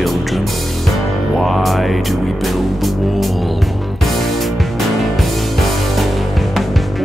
children, why do we build the wall?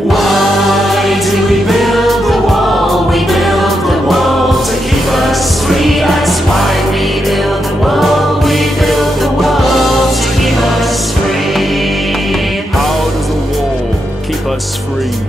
Why do we build the wall? We build the wall to keep us free. That's why we build the wall. We build the wall to keep us free. How does the wall keep us free?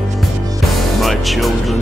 My children,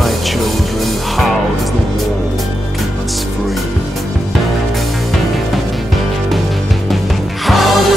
my children, how does the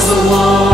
the wall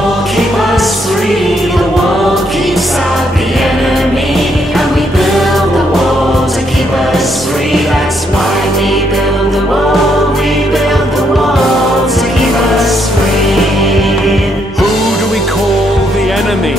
us free? The wall keeps out the enemy, and we build the wall to keep us free. That's why we build the wall. We build the wall to keep us free. Who do we call the enemy?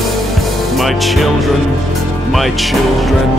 My children, my children,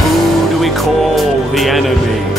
who do we call the enemy?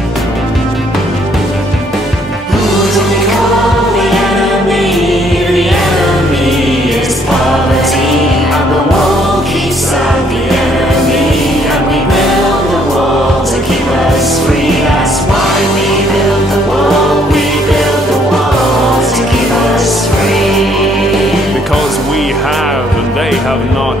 Have not.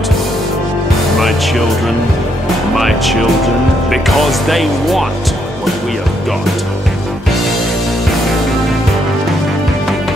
My children, my children, because they want what we have got.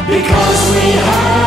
Because we have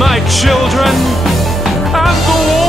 my children, and the